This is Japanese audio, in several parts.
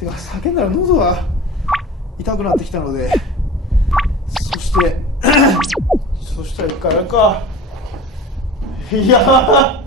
てか叫んだら喉が痛くなってきたので。そして そしたら一回なんかいや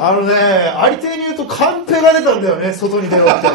あのねありてに言うとカンペが出たんだよね外に出ろって。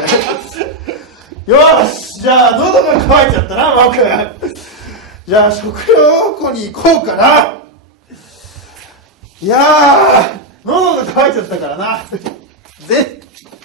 よしじゃあ喉が渇いちゃったなマー君じゃあ食料庫に行こうかな。いや喉が渇いちゃったからな。で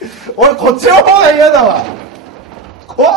俺こっちの方が嫌だわ。怖っ。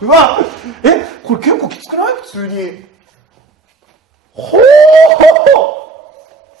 うわえこれ結構きつくない？普通に。ほう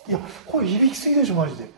いやこれ響きすぎでしょマジで。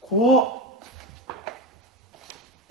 怖っ。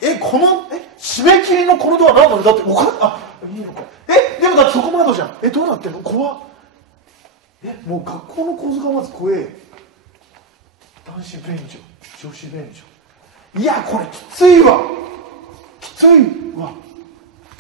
えこのえ締め切りのこのドア何なのだっておかあいいのか。えでもだってそこ窓じゃん。えどうなってんの？怖っ。えもう学校の構図がまず怖え。男子便所女子便所。いやこれきついわ。きついわ。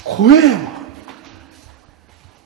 怖えわ。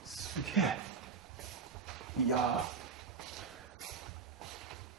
すげえ。いや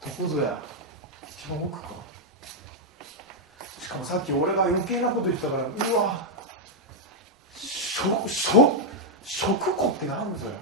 どこぞや。一番奥か。しかもさっき俺が余計なこと言ってたからうわ。しょしょ食庫ってなんぞよ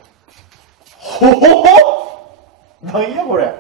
ほほほ？なんやこれ？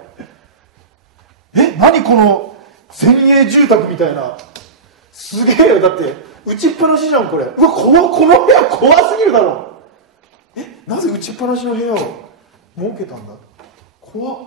え何この前衛住宅みたいな。すげえよ。だって打ちっぱなしじゃんこれ。うわ怖この部屋怖すぎるだろ。えなぜ打ちっぱなしの部屋を設けたんだ？怖っ。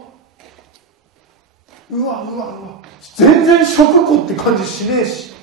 うわうわうわ。全然食庫って感じしねえし。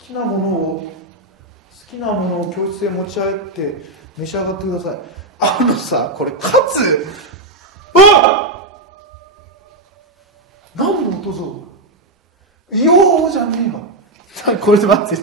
好きなものを好きなものを教室へ持ち帰って召し上がってください。あのさこれカツうわ何の音ぞようじゃねえわ。これで待って。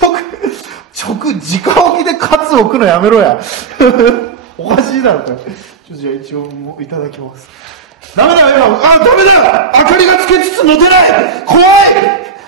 直直直置きでカツ置くのやめろや。おかしいだろこれ。ちょじゃあ一応もういただきます。ダメだよ今。あダメだ明かりがつけつつ持てない。怖い。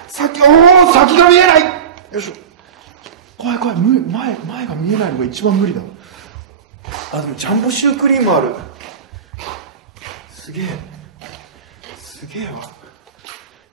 先おお先が見えない。よいしょ。怖い怖い。む前前が見えないのが一番無理だあでもジャンボシュークリームある。すげえ。すげえわ。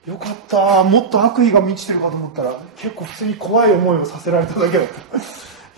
よかった。もっと悪意が満ちてるかと思ったら結構普通に怖い思いをさせられただけだった。い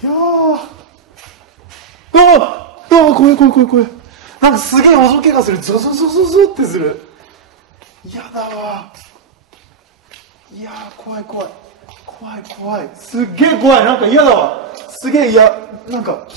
やー。あああ怖い怖い怖い怖いなんかすげえおぞけがする。ゾゾゾゾゾってする。嫌だわいや怖い怖い。怖い怖い。すっげえ怖い。なんか嫌だわ。すげえ嫌なんか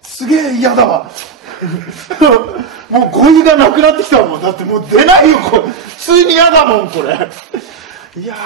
すげえ嫌だわ。もう語彙がなくなってきたもん。だってもう出ないよこれ。普通に嫌だもんこれ。いや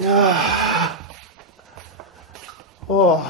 いやー。お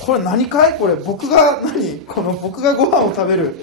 これ何かいこれ。僕が何？この僕がご飯を食べる。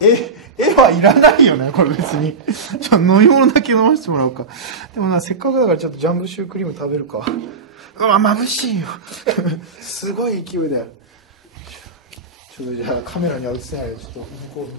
え絵はいらないよねこれ別に。ちょ飲み物だけ飲ませてもらおうか。でもなせっかくだからちょっとジャンボシュークリーム食べるか。わ眩しいよ。すごい勢いだよちょっとじゃあカメラには映せないよ。ちょっと向こうに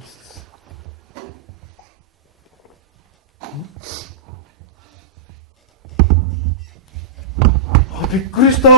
あびっくりした。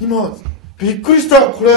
今びっくりした。これ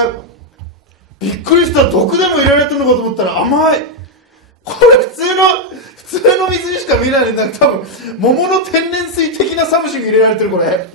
びっくりした。毒でも入れられてるのかと思ったら甘い。これ普通の普通の水にしか見えない多分桃の天然水的な something 入れられてるこれ。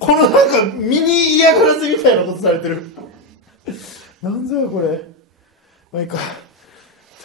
このなんかミニ嫌がらせみたいなことされてる。なんぞやこれ。まあいいか。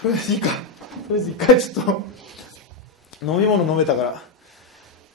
とりあえずいいか。とりあえず一回ちょっと飲み物飲めたから。よ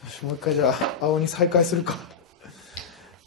しもう一回じゃあ青に再開するか。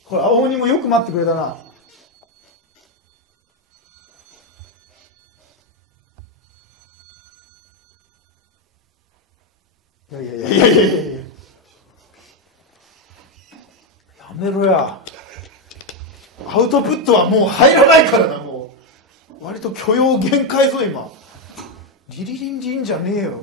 これ青鬼もよく待ってくれたないやいやいやいやめろやアウトプットはもう入らないからなもう割と許容限界ぞ今リリリンジンじゃねえよ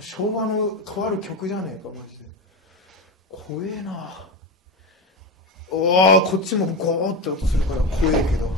昭和のとある曲じゃねえかマジで怖えなおおこっちもゴーって音するから怖えけど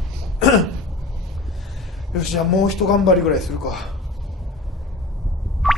よしじゃあもう一頑張りぐらいするか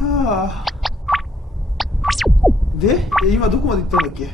はあで今どこまで行ったんだっけ？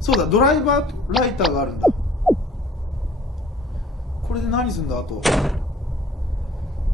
そうだドライバーとライターがあるんだ。これで何すんだあと。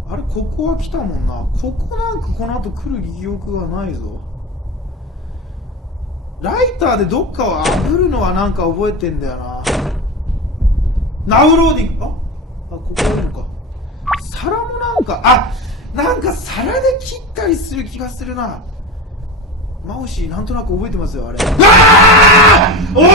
あれここは来たもんな。ここなんかこの後来る記憶がないぞ。ライターでどっかを炙るのはなんか覚えてんだよな。ナウローディングああここいるのか。皿もなんかあなんか皿で切ったりする気がするな。マウシーなんとなく覚えてますよあれ。うわー！おおおお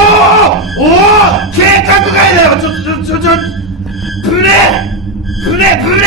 計画外だよちょちょちょちょブレブレブレ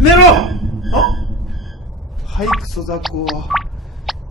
寝ろ！あ？はいクソ雑魚。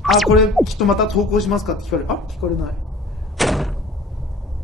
あこれきっとまた投稿しますかって聞かれる。あ聞かれない。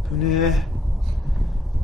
ぶね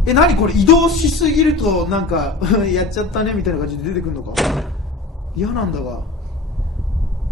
え何これ移動しすぎるとなんか やっちゃったねみたいな感じで出てくるのか。嫌なんだが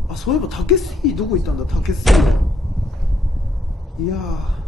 あそういえば竹水どこ行ったんだ？竹水いやー。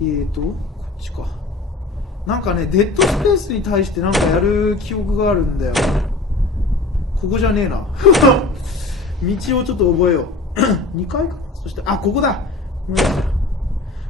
えーとこっちか。なんかねデッドスペースに対してなんかやる記憶があるんだよ。ここじゃねえな。道をちょっと覚えよう。2階かな？そしてあここだ。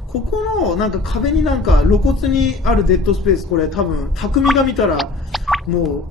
ここのなんか壁になんか露骨にあるデッドスペース。これ多分匠が見たらもう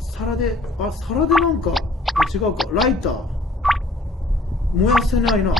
皿であ皿でなんか違うか。ライター。燃やせないな。あ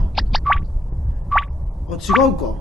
違うか。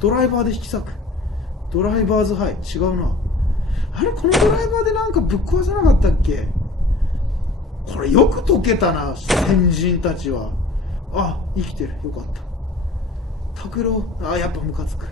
ドライバーで引き裂く。ドライバーズハイ。違うな。あれこのドライバーでなんかぶっ壊さなかったっけ？これよく解けたな先人たちは。あ生きてる。よかった。拓郎あやっぱムカつく。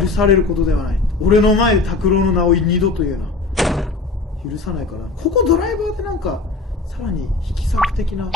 許されることではない。俺の前で拓郎の名を二度と言うな。許さないかなここドライバーでなんかさらに引き裂く的な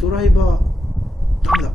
ドライバーダメだ。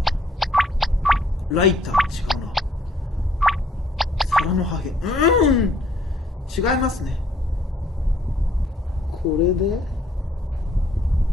ライター違うな。皿の破片うん。違いますね。これで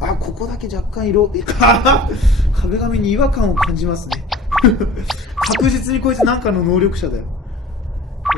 あここだけ若干色 壁紙に違和感を感じますね。確実にこいつなんかの能力者だよ。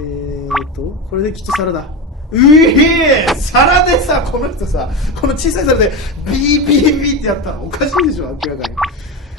えーとこれできっと皿だ。うえー皿でさこの人さこの小さい皿でビービービーってやったのおかしいでしょ明らかに。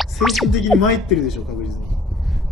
精神的に参ってるでしょ確実に。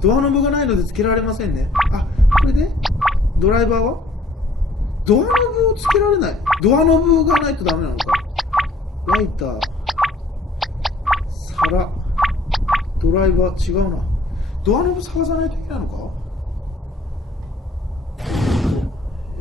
ドアノブがないのでつけられませんね。あこれで？ドライバーは？ドアノブをつけられない。ドアノブがないとダメなのか。ライター。皿。ドライバー違うな。ドアノブ探さないといけないのか？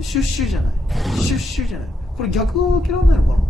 シュッシュじゃない。シュッシュじゃない。これ逆側開けられないのかな。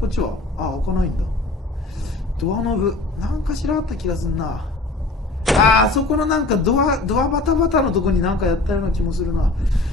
こっちはあ開かないんだ。ドアノブ。なんかしらあった気がすんな。ああそこのなんかドアドアバタバタのとこになんかやったような気もするな。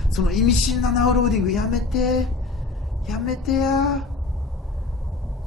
その意味深なナウローディング。やめて。やめてや。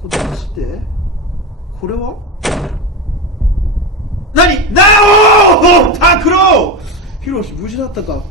こっちて。これは？何？なおおタクロウヒロシ無事だったか。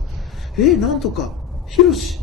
えー、なんとか。ヒロシ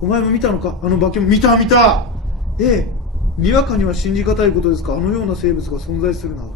お前も見たのか？あの化け物。見た見た。ええ。にわかには信じがたいことですか？あのような生物が存在するなど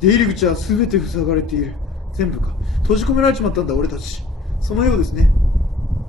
出入り口は全て塞がれている。全部か。閉じ込められちまったんだ俺たち。そのようですね。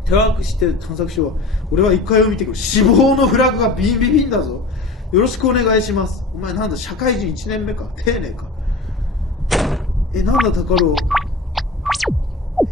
手分して探索しよう俺は一回を見てくる。死亡のフラグがビンビビンだぞ。よろしくお願いします。お前なんだ？社会人1年目か？丁寧か？えなんだタカロウ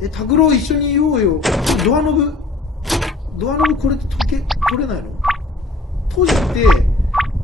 えタクロウ一緒にいようよ。ドアノブ？ドアノブこれって解け取れないの？閉じて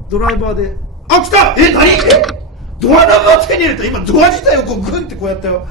ドライバーであ来た！え何？え？ドアノブを手に入れた？今ドア自体をこうグンってこうやったよ。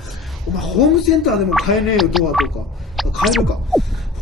お前ホームセンターでも買えねえよドアとか。あ買えるか。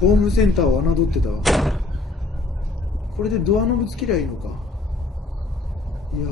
ホームセンターを侮ってたわ。これでドアノブつけりゃいいのか。いやー。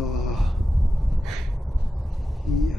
いや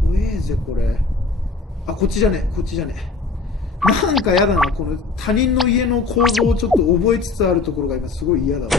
怖えぜこれ。あこっちじゃねえこっちじゃねえなんかやだなこの他人の家の構造をちょっと覚えつつあるところが今すごい嫌だわ。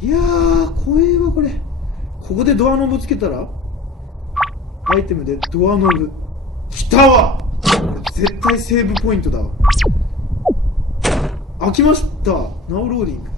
いやー怖えわこれ。ここでドアノブつけたらアイテムでドアノブ来たわ。これ絶対セーブポイントだわ。開きました。ナウローディング。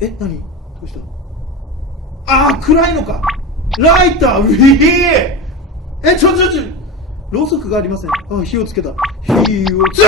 え何？どうした？ああ暗いのか。ライターうえええちょちょちょろうそくがありません。あ火をつけた。火をつ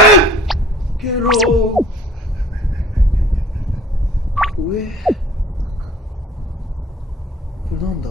けろ。怖えこれなんだ？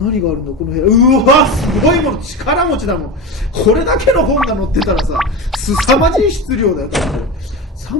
何があるんだ？この部屋。うわすごいもの力持ちだもん。これだけの本が載ってたらさ凄まじい質量だよ。多分こ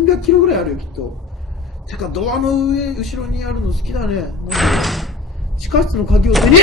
れ300キロぐらいあるよきっと。てかドアの上後ろにあるの好きだね。地下室の鍵を手に。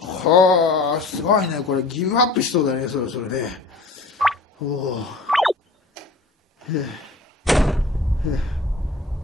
はあすごいねこれギブアップしそうだねそろそろね。おお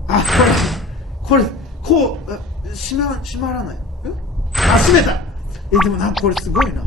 あこれこれこう閉ま閉まらない。え？あ閉めた。えでもなんかこれすごいな。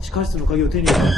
地下室の鍵を手に入れた。う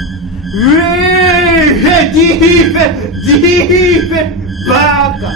えーいディーベディーベバーカ。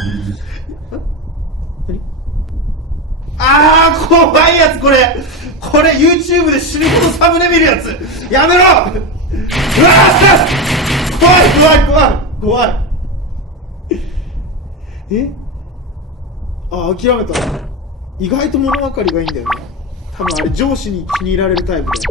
何？あ怖いやつこれ。これ YouTube で死ぬほどサムネ見るやつ。やめろうわー怖い怖い怖い怖い。え？あ諦めた。意外と物分かりがいいんだよね。多分あれ上司に気に入られるタイプだ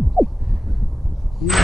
よ。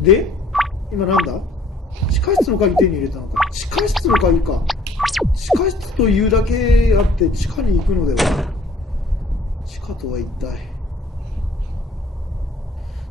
で？今なんだ？地下室の鍵手に入れたのか。地下室の鍵か。地下室というだけあって地下に行くのでは？地下とは一体？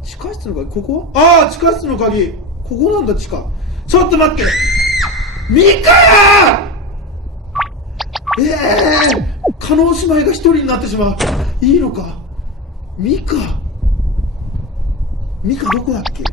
地下室の鍵？ここああ地下室の鍵。ここなんだ地下。ちょっと待って。ミカええー、加納姉妹が一人になってしまう。いいのか？ミカ。ミカどこだっけ？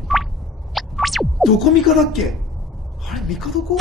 どこミカだっけ？あれミカどこ？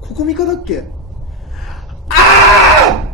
ここミカだっけああ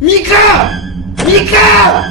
ミカミカ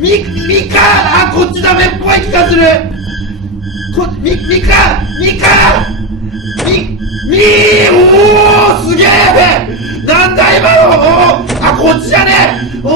ミミカあこっちダメっぽい気がする!こミミカミカミミおおすげえなんだ今の!おあこっちじゃねえ!お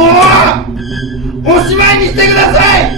おおしまいにしてください!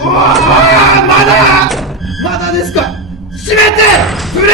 おおまだ!まだですか!閉めて!触れ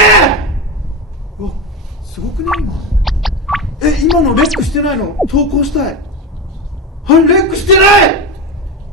うわすごくね今え今のレックしてないの投稿したい。あれレックしてない！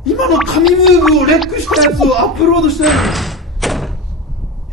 今の神ムーブをレックしたやつをアップロードしたいの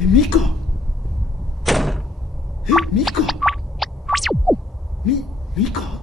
えミカ？えミカ？ミミカ？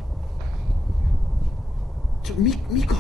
ちょミミカ？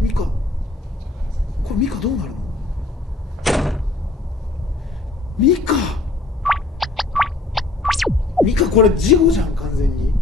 ミカ？これミカどうなるの？ミカ？ミカこれ事後じゃんか。完全に。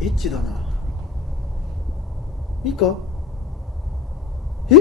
エッチだな。ミカえ？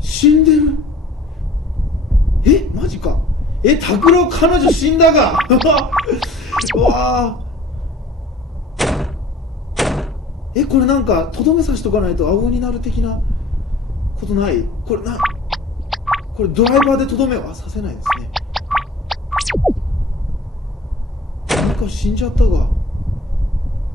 死んでる。え？マジか。え？拓郎彼女死んだが うわあえ？これなんかとどめさしとかないと青になる的なことない？これなこれドライバーでとどめはさせないです。ねミカ死んじゃったが。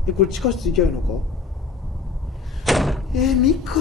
えこれ地下室行きゃいいのか？えー、ミカ。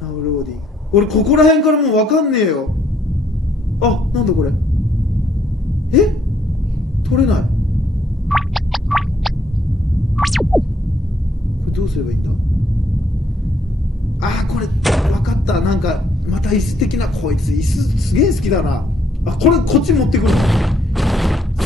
ナウローディング。俺ここら辺からもう分かんねえよ。あなんだこれ？え？取れない。これどうすればいいんだ？あーこれ分かった。なんかまた椅子的な。こいつ椅子すげえ好きだな。あこれこっち持ってくる。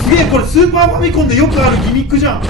すげえこれスーパーファミコンでよくあるギミックじゃん。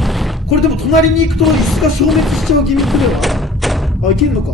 これでも隣に行くと椅子が消滅しちゃうギミックではあいけんのか。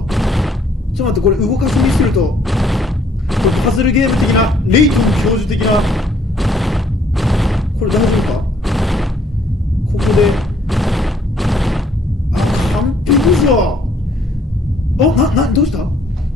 ちょっと待ってこれ動かしにするとパズルゲーム的なレイトン教授的な。これ大丈夫かここであ完璧ぞあななどうした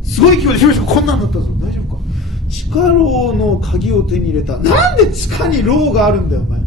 すごい勢いでしょしこんなんだったぞ大丈夫か地下牢の鍵を手に入れた。なんで地下に牢があるんだよお前。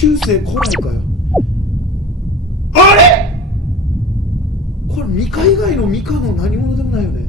中世古来かよ。あれ？これミカ以外のミカの何者でもないよね。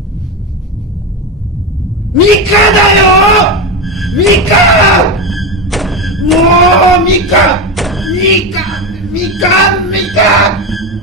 ミカだよ！ミカ！もうミカ！ミカ！ミカ！ミカ！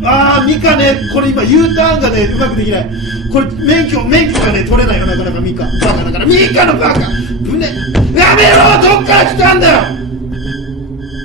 ああミカね。これ今 U ターンがねうまくできない。これ免許免許がね取れないよなかなかミカバカだからミカのバカ。船やめろどっから来たんだよ。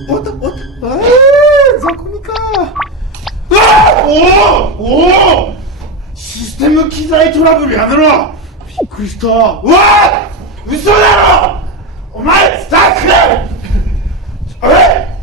おっとおっとああザコミカあおおおおシステム機材トラブルやめろ。びっくりした。うわ嘘だろお前スタッフえ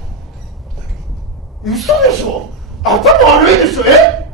嘘でしょ頭悪いでしょえ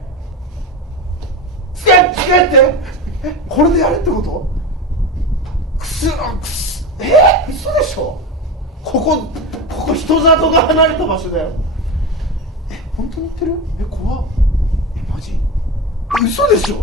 つけつけってえこれでやれってことくすくすえ嘘でしょここここ人里が離れた場所だよ。え本当に言ってる？え怖っ。えマジ？え嘘でしょ。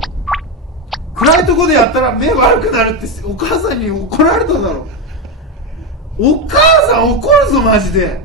暗いとこでやったら目悪くなるってお母さんに怒られただろ。お母さん怒るぞマジで。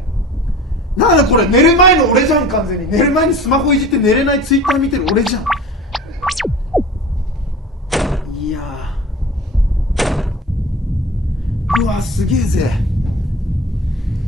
なんだこれ寝る前の俺じゃん完全に。寝る前にスマホいじって寝れないツイッター見てる俺じゃん。いやー。うわすげえぜ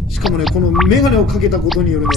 しかもねこの眼鏡をかけたことによるね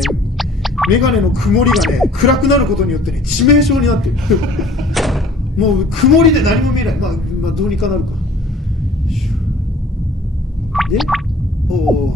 眼鏡の曇りがね暗くなることによってね致命傷になってる。もう曇りで何も見えない。まあ、まあ、どうにかなるか。でおお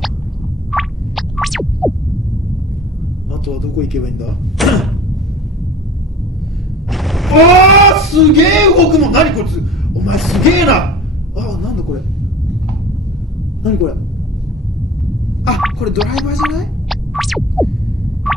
あとはどこ行けばいいんだ？あーすげえ動くの。何こいつ。お前すげえな。あーなんだこれ。何これ。あこれドライバーじゃない？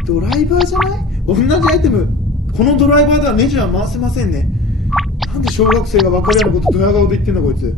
ドライバーじゃない？同じアイテム。このドライバーではネジは回せませんね。なんで小学生が分かるようなことドヤ顔で言ってんだこいつ。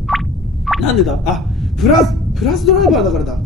なんでだ？あプラスプラスドライバーだからだ。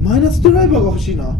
マイナスドライバーが欲しいな。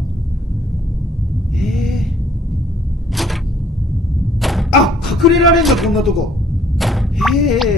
ええあ隠れられんだこんなとこ。へえ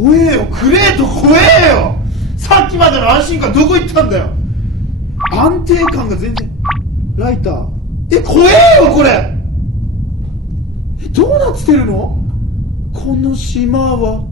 怖えよクレート怖えよ。さっきまでの安心感どこ行ったんだよ。安定感が全然ライター。え怖えよこれ。えどうなってるの？この島は。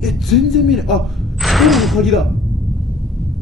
え全然見えない。あトイレの鍵だ。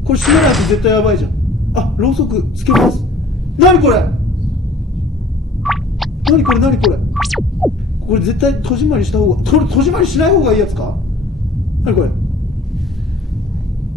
これ閉めないと絶対やばいじゃん。あろうそくつけます。何これ？何これ？何これ？これ絶対戸締まりした方が戸締まりしない方がいいやつか？何これ？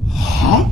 は？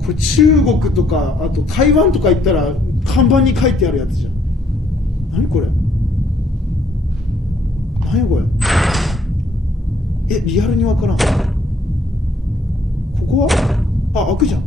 これ中国とかあと台湾とか行ったら看板に書いてあるやつじゃん。何これ？何やこれ？えリアルにわからん。ここは？あ開くじゃん。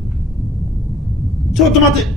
ちょっと待って。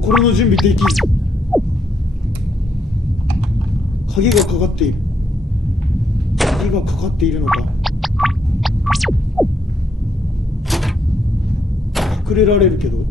心の準備できず鍵がかかっている。鍵がかかっているのか。隠れられるけど。ど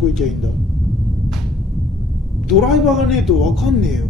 こ行きゃいいんだ。ドライバーがねえと分かんねえよ。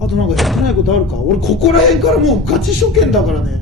あとなんかやってないことあるか。俺ここら辺からもうガチ初見だからね。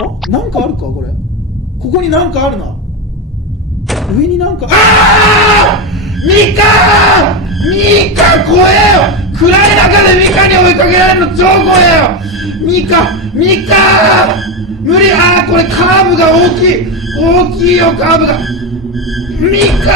あなんかあるかこれ。ここになんかあるな。上になんか。ああミカミカ怖えよ。暗い中でミカに追いかけられるの超怖えよ。ミカミカ無理。ああこれカーブが大きい。大きいよカーブが。ミカ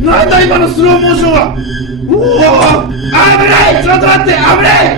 なんだ今のスローモーションは。おお危ない！ちょっと待って危ない！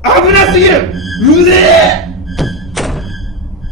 危なすぎる！うぜえ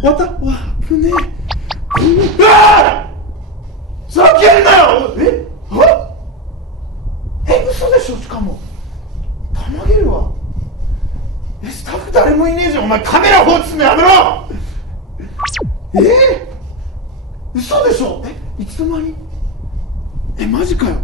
終わったうわ危ねえうわふざけんなよ！え？は？え嘘でしょ？しかも。たまげるわ。えスタッフ誰もいねえじゃん。お前カメラ放置すんのやめろ！え？嘘でしょ？え？いつの間に？えマジかよ。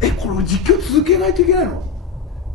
えこれ実況続けないといけないの？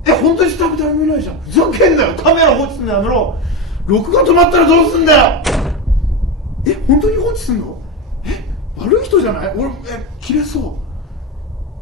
え本当にスタッフ誰もいないじゃん。ふざけんなよ！カメラ放置すんのやめろ！録画止まったらどうすんだよ！え本当に放置すんの？悪い人じゃない？俺え切れそ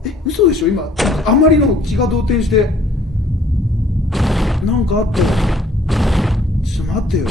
う。え嘘でしょ？今あまりの気が動転して。なんかあった。ちょっと待ってよ。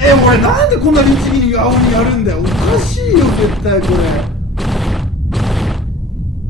え俺なんでこんな律儀に青にやるんだよ？おかしいよ絶対こ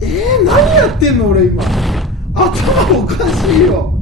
れ。えー、何やってんの？俺今。頭おかしいよ。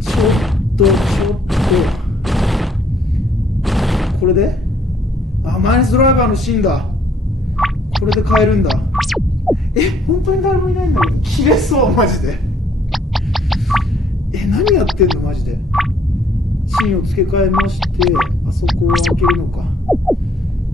ちょっとちょっと。これで？あマイナスドライバーのシーンだ。これで変えるんだ。え本当に誰もいないんだけど。切れそうマジで。え何やってんのマジで。芯を付け替えましてあそこを開けるのか。こ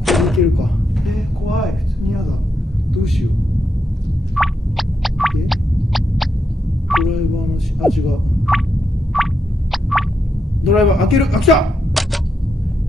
れでいけるか。えー、怖い。普通に嫌だ。どうしよう。え？ドライバーのしあ違う。ドライバー開ける。あ来た！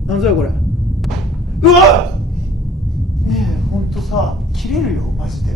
なんぞやこれうわねえほんとさ切れるよマジで。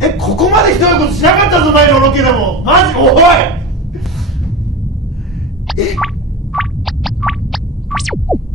えここまでひどいことしなかったぞ前のロケでも。マジおい！え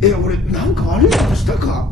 え俺なんか悪いことしたか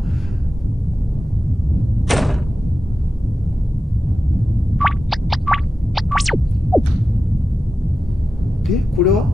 でこれは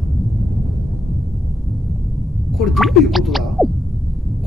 これどういうことだ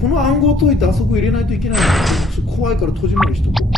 この暗号解いてあそこ入れないといけないのちょっと怖いから閉じまりしとこう。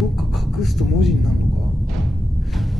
どっか隠すと文字になるのか？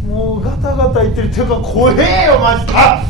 もうガタガタ言ってるっていうか怖えよマジで。あ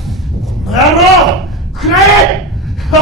この野郎くらえ！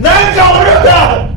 なんかおるんだ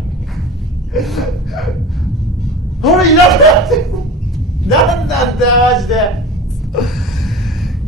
俺いなくなってる。なんなんだよマジで。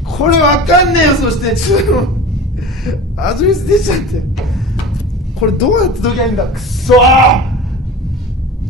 これわかんねえよそして。ちょっとアドレス出ちゃって。これどうやって解きゃいいんだ？くそー！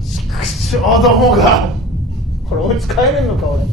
ちくしょうどもが。これ追いつ帰れんのか俺。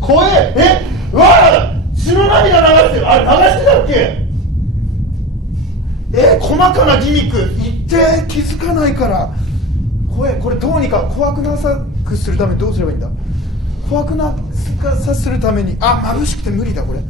怖え！え？うわ血の涙流してる。あれ流してたっけ？え？細かなギミック。言って気づかないから。怖え。これどうにか怖くなさくするためにどうすればいいんだ？怖くなさするために。あ眩しくて無理だこれ。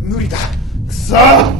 無理だ。くそあ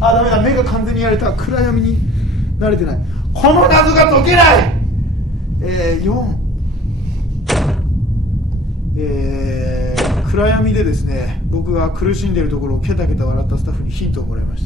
ダメだ目が完全にやれた。暗闇に慣れてない。この謎が解けない。えー、4えー、暗闇でですね僕が苦しんでいるところをケタケタ笑ったスタッフにヒントをもらいまし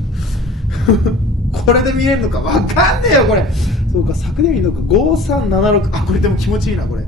た。これで見れるのかわかんねえよこれ。そうか柵で見るのか。5376あこれでも気持ちいいなこれ。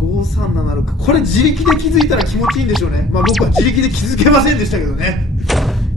5376これ自力で気づいたら気持ちいいんでしょうね。まあ僕は自力で気づけませんでしたけどね。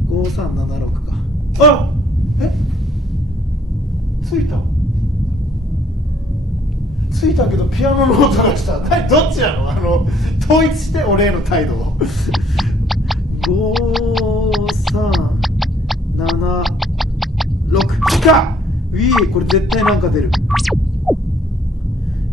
5376か。あえ？ついた。ついたけどピアノの音がした。何 どっちなの？あの統一して俺への態度を。5376来た！ウィーこれ絶対なんか出る。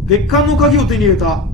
別館の鍵を手に入れた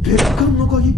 別館の鍵？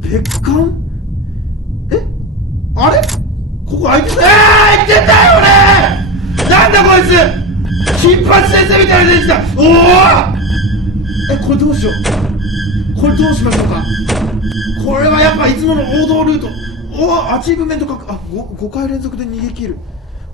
別館？え？あれ？ここ開いてたえいてたよ俺なんだこいつ！金八先生みたいな出てきたおおえこれどうしよう？これどうしましょうか？これはやっぱいつもの王道ルート。おおアチーブメントかあ 5, 5回連続で逃げ切る。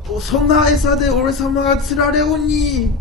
おそんな餌で俺様が釣られおんに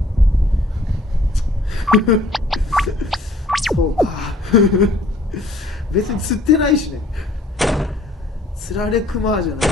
そうか。別に釣ってないしね。釣られクマじゃない。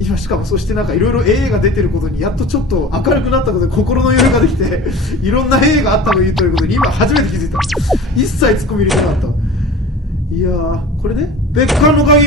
今しかもそしてなんかいろいろ AA が出てることにやっとちょっと明るくなったことで心の余裕ができていろんな AA があったというということに今初めて気づいた。一切突っ込み入れなかった。いやーこれね別館の鍵。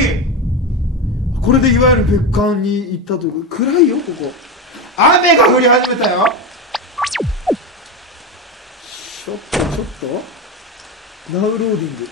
これでいわゆる別館に行ったという。暗いよここ。雨が降り始めたよ。ちょっとちょっと？ナウローディング。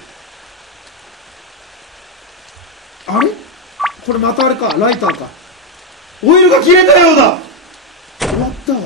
あれ？これまたあれか。ライターか。オイルが切れたようだ。終わったわ。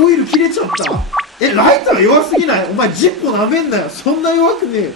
オイル切れちゃった？えライター弱すぎない？お前10個なめんなよ。そんな弱くねえ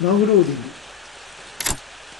ナウローディング。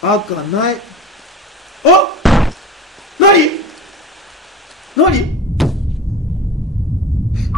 赤ない。あ？何？何？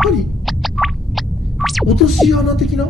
何？落とし穴的な？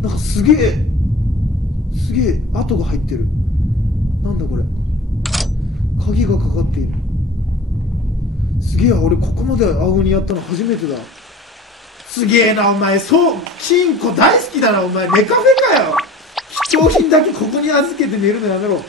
なんかすげえすげえ跡が入ってる。なんだこれ。鍵がかかっている。すげえ俺ここまで顎にやったの初めてだ。すげえなお前。そう金庫大好きだなお前。ネカフェかよ。貴重品だけここに預けて寝るのやめろ。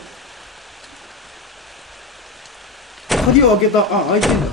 鍵を開けた。あ開いてんだ。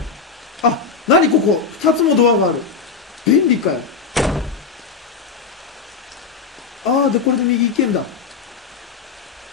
あ何ここ。2つもドアがある。便利かよ。ああでこれで右行けんだ。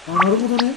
あなるほどね。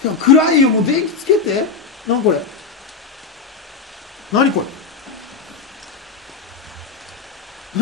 てか暗いよもう電気つけて。なこれ。何これ。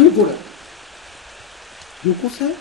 何これ。横線？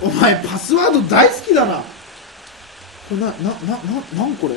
お前パスワード大好きだな。これなななななんこれ。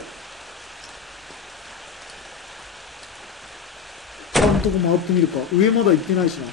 あんとこ回ってみるか。上まだ行ってないしな。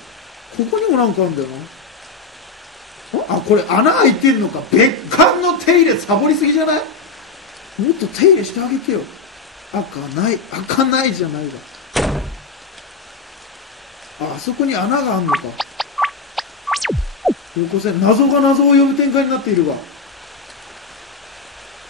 ここにもなんかあるんだよな。あこれ穴開いてんのか。別館の手入れサボりすぎじゃない？もっと手入れしてあげてよ。開かない開かないじゃないわ。ああそこに穴があんのか。横線謎が謎を呼ぶ展開になっているわ。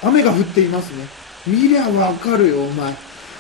雨が降っていますね。見りゃわかるよお前。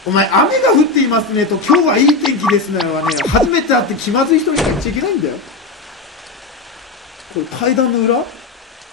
お前雨が降っていますねと今日はいい天気ですねはね。初めて会って気まずい人にしか言っちゃいけないんだよ。これ階段の裏？なんか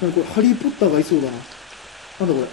これハリー・ポッターがいそうだな。なんだこ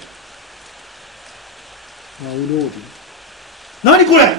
れ？ナウローディ何これ？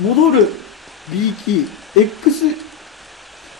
戻る。B キー。X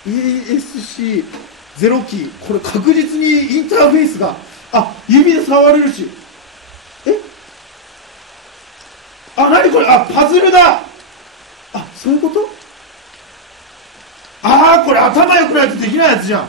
ESC ゼロキー。これ確実にインターフェースが。あ指で触れるしえあこれあパズルだ。あそういうこと？ああこれ頭良くないとできないやつじゃん。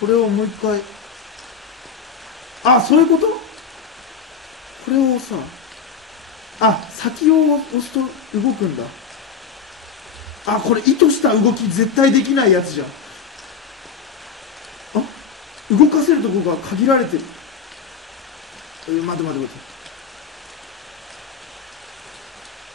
これをもう一回。あそういうこと？これをさあ先を押すと動くんだ。あこれ意図した動き絶対できないやつじゃん。あ？動かせるとこが限られてる。え待て待て待て。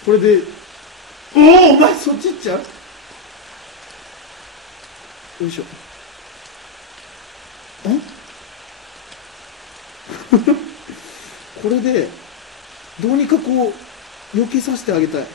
これでおおお前そっち行っちゃう？よいしょ。ん これでどうにかこう避けさせてあげたい。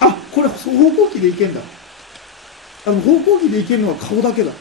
あこれ方向機でいけんだ。あの方向機でいけるのは顔だけだ。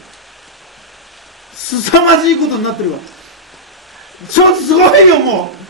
すさまじいことになってるわ。ちょっとすごいよもう。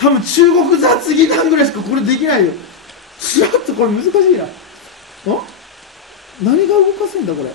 多分中国雑技団ぐらいしかこれできないよ。ちょっとこれ難しいな。あ？何が動かせんだこれ？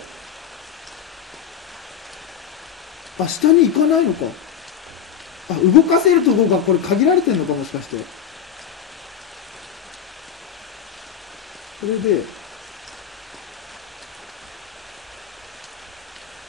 あ下に行かないのか。あ動かせるところがこれ限られてんのかもしかして。それで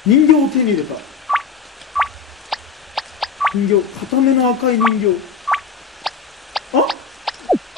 人形を手に入れた。人形固めの赤い人形。あ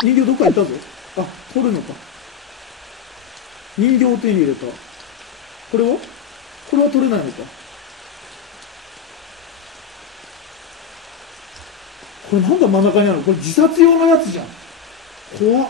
人形どっか行ったぞ。あ取るのか。人形を手に入れた。これはこれは取れないのか。これなんだ真ん中にあるの？これ自殺用のやつじゃん。怖っ。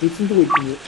別のとこ行ってみよう。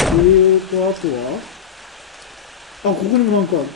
えーとあとは？あここにもなんかある。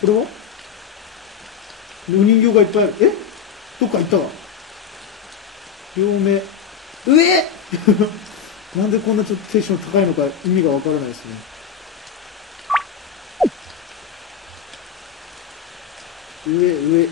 これは？お人形がいっぱいある。え？どっか行ったわ。両目。上？なんでこんなちょっとテンション高いのか意味がわからないですね。上上。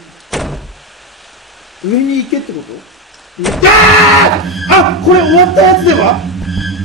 上に行けってこと？ああこれ終わったやつでは？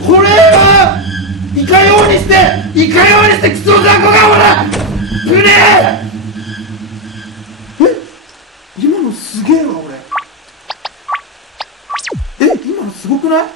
これはいかようにしていかようにしてクソ雑魚がほらぶねええ今のすげえわ俺え今のすごくない？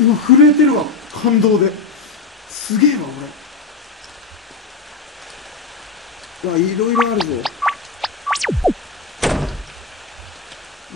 今震えてるわ感動で。すげえわ俺。わいろいろあるぞ。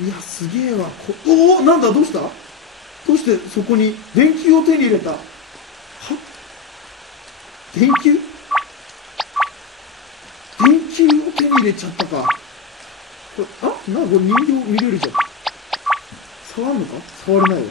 いやすげえわ。こおおなんだどうした？どうしてそこに電球を手に入れた？は？電球？電球を手に入れちゃったか。これあ？なんかこれ人形見れるじゃん。触るのか？触れないよ。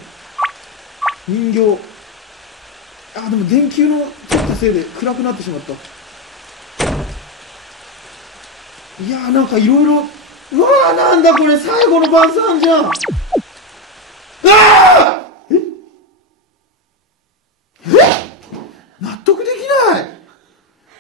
人形。あでも電球のちょっとせいで暗くなってしまった。いやーなんかいろいろうわーなんだこれ。最後の晩餐じゃん。うわあえ？え？納得できない。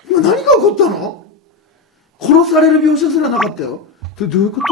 今何が起こったの？殺される描写すらなかったよ。どどういうこと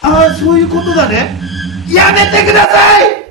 ああそういうことだね。やめてください！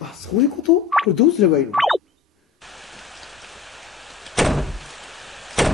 あそういうこと？これどうすればいいの？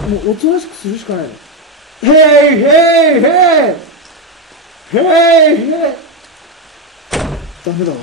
もうおとなしくするしかないの。ヘイヘイヘイ！ヘイヘイ！ダメだわ。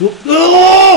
ど、おお雨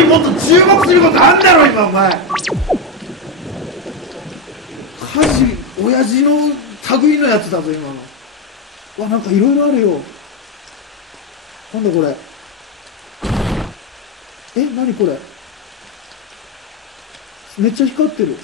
よりもっと注目することあんだろ今お前火事親父の類のやつだぞ今の。わなんかいろいろあるよ。なんだこれ？え何これ？めっちゃ光ってる。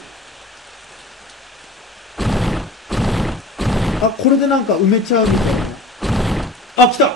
あこれでなんか埋めちゃうみたいな。あ来た。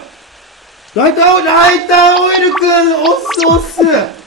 ライターオイルライターオイルくん押す押す。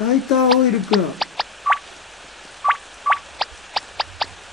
ライターオイルくん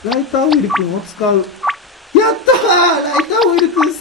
ライターオイルくんを使う。やったー！ライターオイルくん好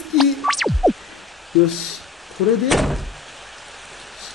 き。よし。これで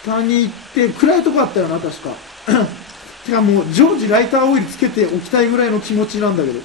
下に行って暗いとこあったよな確か。てかもう常時ライターオイルつけておきたいぐらいの気持ちなんだけど。よ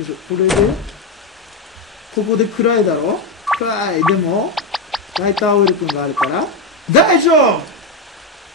いしょ。これでここで暗いだろ？暗い。でもライターオイルくんがあるから。大丈夫！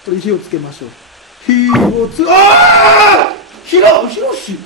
これ火をつけましょう。火をつああひろひろし！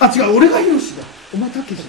あ違う俺がひろしだ。お前たけしだ。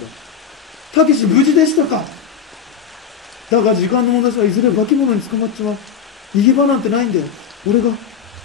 たけし無事でしたか？だが時間の問題さいずれ化け物に捕まっちまう。逃げ場なんてないんだよ。俺が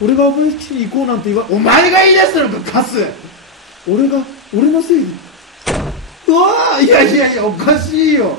俺がお前基地に行こうなんて言わお前が言い出したのかカス。俺が俺のせいにうわー！いやいやいやおかしいよ。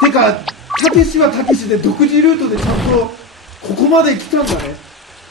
てかたけしはたけしで独自ルートでちゃんとここまで来たんだね。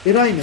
偉いね。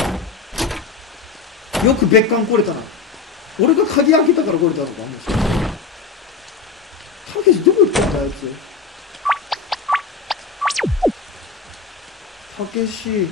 よく別館来れたな。俺が鍵開けたから来れたのかもしれないたけしどこ行ったんだあいつ。たけし。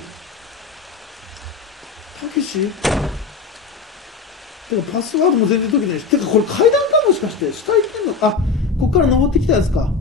たけし？てかパスワードも全然解けないし。てかこれ階段かもしかして。下行ってんの？あこっから登ってきたやつか。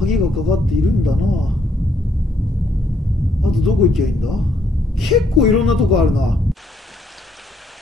鍵がかかっているんだな。あとどこ行きゃいいんだ？結構いろんなとこあるな。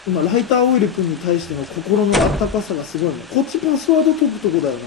今ライターオイル君に対しての心のあったかさがすごいねこっちパスワード解くとこだよな。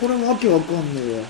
これわけわかんねえわ。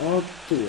あとは？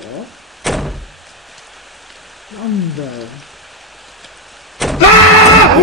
なんだよ。ああお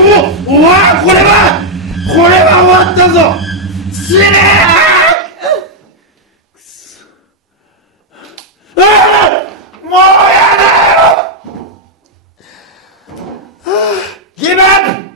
おわこれはこれは終わったぞ。死ねーくそああもうやだよギブアップ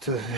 ちょっとですね、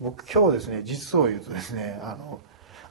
僕今日ですね、実を言うとですね、あの、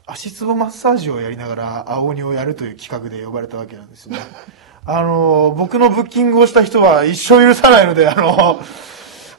足つぼマッサージをやりながら青鬼をやるという企画で呼ばれたわけなんですね。あの、僕のブッキングをした人は一生許さないので、あの、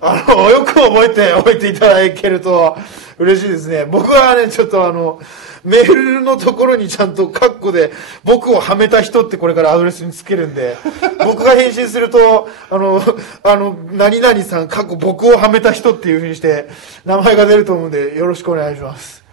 あの、よく覚えておいていただけると嬉しいですね。僕はね、ちょっとあの、メールのところにちゃんとカッコで、僕をはめた人ってこれからアドレスにつけるんで、僕が返信すると、あの、あの、何々さん、過去僕をはめた人っていうふうにして、名前が出ると思うんで、よろしくお願いします。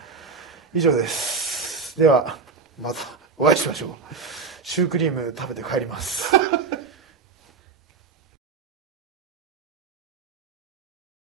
以上です。では、またお会いしましょう。シュークリーム食べて帰ります。